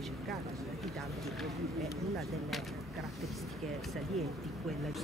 cercata latitanti è una delle caratteristiche salienti quella di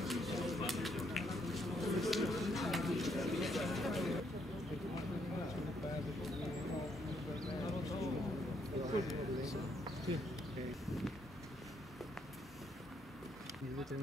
Sì. Vedete,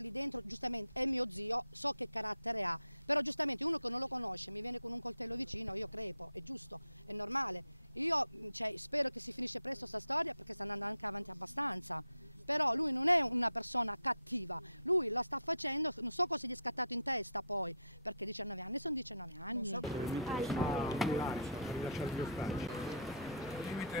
sono anulare, sono rilasciati gli ostaggi. Il limite...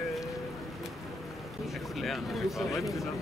è... è quelle hanno, vai bisogna...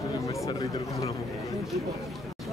Sono messo a ridere come una mamma.